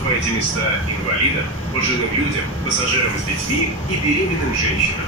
Уступайте места инвалидам, пожилым людям, пассажирам с детьми и беременным женщинам.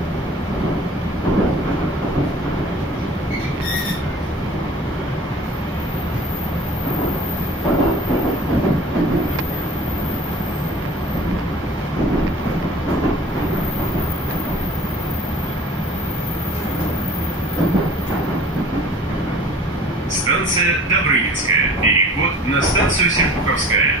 Станция Добрынинская. Переход на станцию Серпуховская.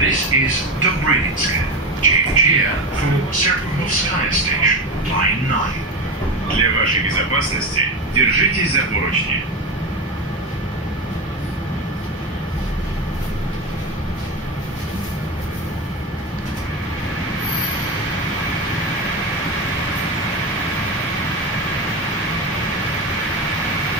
This is Dobrinitska. Change here for Serpukovskaya Station, line 9. Для вашей безопасности держитесь за поручни.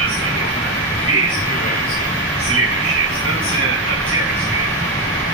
Осторожно, двери закрываются. Следующая станция Октябрьская.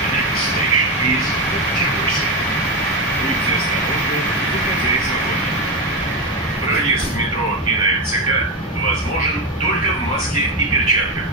The next station is Oktyabrsk. Будьте осторожны, выходя из вагона. Проезд в МЦК возможен только в маске и перчатках.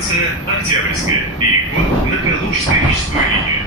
Станция Октябрьская. Переход на Калужско-Рижскую линию.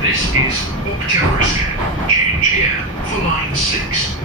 This is Oktyabrsk. Change here for line 6.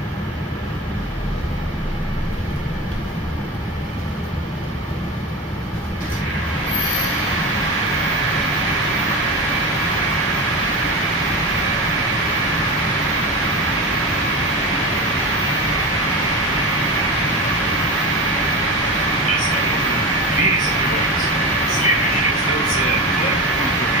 Осторожно, двери закрываются. Следующая станция Парк культуры.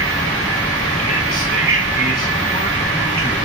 The next station is Park Cultura.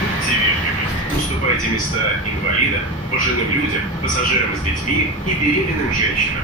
Будьте вежливы. Уступайте места инвалидам, пожилым людям, пассажирам с детьми и беременным женщинам.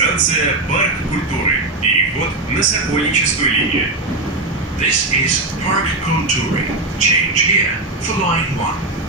Станция Парк культуры. Переход на Сокольническую линию. This is Park Kulturi. Change here for line 1.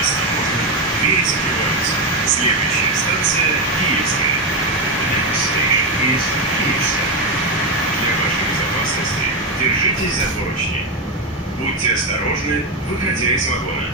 Осторожно, двери закрываются. Следующая станция Киевская. Next station is Kievska. Для вашей безопасности держитесь за поручни. Будьте осторожны, выходя из вагона.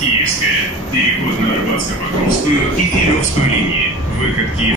Киевская. Переход на Арбатско-Покровскую и Филевскую линии. Выход Киев.